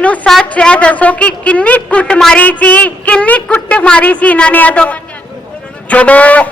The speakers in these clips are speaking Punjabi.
ਮੈਨੂੰ ਸੱਚ ਹੈ ਦੱਸੋ ਕਿ ਕਿੰਨੀ ਕੁੱਟ ਮਾਰੀ ਸੀ, ਕਿੰਨੀ ਕੁੱਟ ਮਾਰੀ ਸੀ ਇਹਨਾਂ ਨੇ ਅਦੋਂ ਜਦੋਂ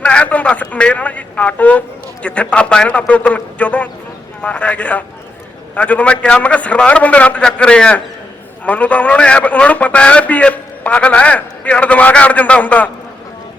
ਮੈਂ ਤੁਹਾਨੂੰ ਦੱਸ ਮੇਰਾ ਨਾ ਜੀ ਆਟੋ, ਜਿੱਥੇ ਢਾਬਾ ਹੈ ਨਾ ਢਾਬੇ ਉੱਧਰ ਜਦੋਂ ਮਾਰਿਆ ਗਿਆ, ਤਾਂ ਜਦੋਂ ਮੈਂ ਕਿਹਾ ਮੈਂ ਕਿਹਾ, ਸਰਦਾਰ ਬੰਦੇ ਹੱਥ ਚੱਕ ਰਹੇ ਆ। ਮੈਨੂੰ ਤਾਂ ਉਹਨਾਂ ਨੇ ਐ- ਉਹਨਾਂ ਨੂੰ ਪਤਾ ਹੈ ਵੀ ਇਹ ਪਾਗਲ ਹੈ, ਵੀ ਅੜ ਦਿਮਾਗ ਅੜ ਜਾਂਦਾ ਹੁੰਦਾ।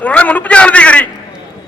ਉਹਨਾਂ ਨੇ ਮੈਨੂੰ ਭਜਾਣ ਦੀ ਕਰੀ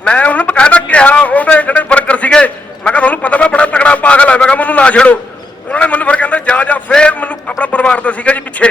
ਮੈਂ ਉਹਨਾਂ ਨੂੰ ਬਕਾਇਦਾ ਕਿਹਾ, ਉਹਦੇ ਜਿਹੜੇ ਵਰਕਰ ਸੀਗੇ, ਮੈਂ ਕਿਹਾ, ਤੁਹਾਨੂੰ ਪਤਾ ਮੈਂ ਬੜਾ ਤਗੜਾ ਪਾਗਲ ਹੈ, ਮੈਂ ਕਿਹਾ, ਮੈਨੂੰ ਨਾ ਛੇੜੋ ਉਹਨਾਂ ਨੇ ਮੈਨੂੰ ਫਿਰ ਕਹਿੰਦੇ ਜਾ ਜਾ ਫੇਰ ਮੈਨੂੰ ਆਪਣਾ ਪਰਿਵਾਰ ਦਾ ਸੀਗਾ ਜੀ ਪਿੱਛੇ।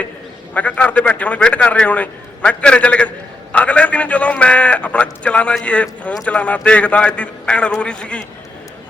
ਮੈਂ ਕਿਹਾ ਘਰ ਦੇ ਬੈਠੇ ਹੋਣੇ ਵੇਟ ਕਰ ਰਹੇ ਹੋਣੇ। ਮੈਂ ਘਰੇ ਚਲੇ ਗਿਆ ਅਗਲੇ ਦਿਨ ਜਦੋਂ ਮੈਂ ਆਪਣਾ ਚਲਾਣਾ ਜੀ ਇਹ ਫੋਨ ਚਲਾਣਾ ਦੇਖਦਾ ਇਹਦੀ ਭੈਣ ਰੋ ਰਹੀ ਸੀਗੀ।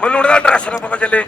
ਮੈਨੂੰ ਉਹਦਾ ਐਡਰੈਸ ਨਾ ਪਤਾ ਚੱਲੇ।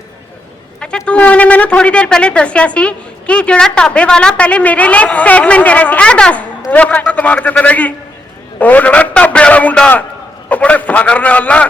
ਅੱਛਾ ਤੂੰ ਉਹਨੇ ਮੈਨੂੰ ਥੋੜੀ ਦੇਰ ਪਹਿਲੇ ਦੱਸਿਆ ਸੀ ਕਿ ਜਿਹੜਾ ਢਾਬੇ ਵਾਲਾ ਪਹਿਲੇ ਮੇਰੇ ਲਈ ਸਟੇਟਮੈਂਟ ਦੇ ਰਿਹਾ ਸੀ। ਇਹ ਦੱਸ। ਉਹ ਕਹਿੰਦਾ ਦਿਮਾਗ 'ਚ ਤੇ ਰਹਿ ਗਈ। ਉਹ ਜਿਹੜਾ ਢਾਬੇ ਵਾਲਾ ਮੁੰਡਾ ਉਹ ਬੜੇ ਫਖਰ ਨਾਲ ਨਾ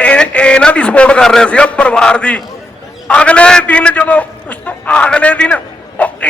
ਇਹ ਇਹ ਇਹਨਾਂ ਦੀ ਸਪੋਰਟ ਕਰ ਰਿਹਾ ਸੀਗਾ ਪਰਿਵਾਰ ਦੀ। ਅਗਲੇ ਦਿਨ ਜਦੋਂ ਉਸ ਤੋਂ ਅਗਲੇ ਦਿਨ ਉਹ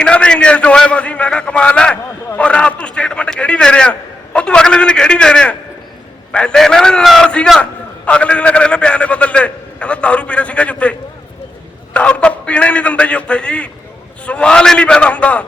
ਇਹਨਾਂ ਹੋਏ ਵਾ ਸੀ। ਮੈਂ ਕਿਹਾ, ਕਮਾਲ ਹੈ। ਔਰ ਰਾਤ ਤੂੰ ਸਟੇਟਮੈਂਟ ਕਿਹੜੀ ਦੇ ਰਿਹਾ? ਉਹ ਤੂੰ ਅਗਲੇ ਦਿਨ ਕਿਹੜੀ ਦੇ ਰਿਹਾ? ਪਹਿਲੇ ਇਹਨਾਂ ਦੇ ਨਾਲ ਸੀਗਾ। ਅਗਲੇ ਦਿਨ ਅਗਲੇ ਨੇ ਬਿਆਨ ਬਦਲ। ਲਏ ਕਹਿੰਦਾ, ਦਾਰੂ ਪੀਣਾ ਸੀਗਾ ਜਿੱਥੇ ਦਾਰੂ ਤਾਂ ਪੀਣੇ ਨਹੀਂ ਦਿੰਦੇ ਜੀ ਉੱਥੇ ਜੀ। ਸਵਾਲ ਹੀ ਨਹੀਂ ਪੈਦਾ ਹੁੰਦਾ।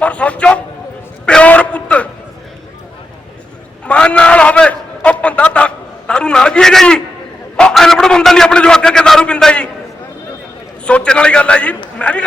ਪਰ ਸੋਚੋ, ਪਿਓਰ ਪੁੱਤ। ਮਾਂ ਨਾਲ ਹੋਵੇ, ਉਹ ਬੰਦਾ ਦਾ ਦਾਰੂ ਨਾ ਪੀਏਗਾ ਜੀ। ਉਹ ਅਨਪੜ ਬੰਦਾ ਨਹੀਂ ਆਪਣੇ ਜਵਾਕਾਂ ਕੇ ਦਾਰੂ ਪੀਂਦਾ ਜੀ। ਸੋਚਣ ਵਾਲੀ ਗੱਲ ਹੈ ਜੀ। ਮੈਂ ਵੀ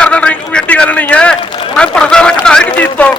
ਕੋਈ ਐਡੀ ਗੱਲ ਨਹੀਂ ਹੈ। ਮੈਂ ਪਰਦਾ ਰੱਖਦਾ ਹਰ ਇੱਕ ਤੋਂ।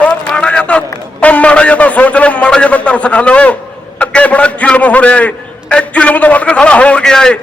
ਉਹ ਮਾੜਾ ਜਿਹਾ ਤਾਂ ਉਹ ਮਾੜਾ ਜਿਹਾ ਤਾਂ ਸੋਚ ਲਓ, ਮਾੜਾ ਜਿਹਾ ਤਾਂ ਤਰਸ ਖਾ ਲਓ। ਅੱਗੇ ਬੜਾ ਜ਼ੁਲਮ ਹੋ ਰਿਹਾ ਏ। ਇਹ ਜ਼ੁਲਮ ਤੋਂ ਵੱਧ ਕੇ ਸਾਲਾ ਹੋਰ ਗਿਆ ਏ।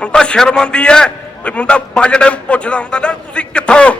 ਹੁਣ ਤਾਂ ਸ਼ਰਮ ਆਉਂਦੀ ਹੈ। ਵੀ ਮੁੰਡਾ ਬਾਜ ਟਾਈਮ ਪੁੱਛਦਾ ਹੁੰਦਾ ਨਾ, ਤੁਸੀਂ ਕਿੱਥੋਂ?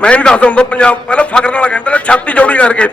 ਮੈਂ ਨਹੀਂ ਦੱਸਦਾ ਹੁੰਦਾ, ਪੰਜਾਬ ਪਹਿਲਾਂ ਫਕਰ ਨਾਲ ਕਹਿੰਦੇ ਨੇ, ਛਾਤੀ ਜੋੜੀ ਕਰਕੇ।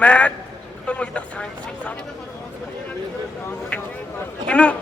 ਮੈਂ ਤੁਹਾਨੂੰ ਦੱਸਾਂ ਇਹਨੂੰ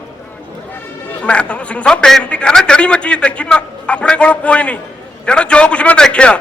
ਮੈਂ ਤੁਹਾਨੂੰ ਸਿੰਘ ਸਾਹਿਬ ਬੇਨਤੀ ਕਰ ਜਿਹੜੀ ਮੈਂ ਚੀਜ਼ ਦੇਖੀ, ਮੈਂ ਆਪਣੇ ਕੋਲੋਂ ਕੋਈ ਨਹੀਂ। ਜਿਹੜਾ ਜੋ ਕੁਝ ਮੈਂ ਦੇਖਿਆ,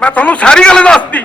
ਮੈਂ ਤੁਹਾਨੂੰ ਸਾਰੀ ਗੱਲ ਦੱਸਦੀ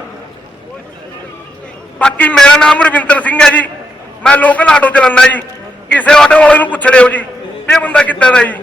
ਬਾਕੀ ਮੇਰਾ ਨਾਮ ਰਵਿੰਦਰ ਸਿੰਘ ਹੈ ਜੀ। ਮੈਂ ਲੋਕਲ ਆਟੋ ਚਲਾਉਂਦਾ ਜੀ। ਕਿਸੇ ਆਟੋ ਵਾਲੇ ਨੂੰ ਪੁੱਛ ਲਿਓ ਜੀ ਇਹ ਬੰਦਾ ਕਿੱਦਾਂ ਦਾ ਜੀ?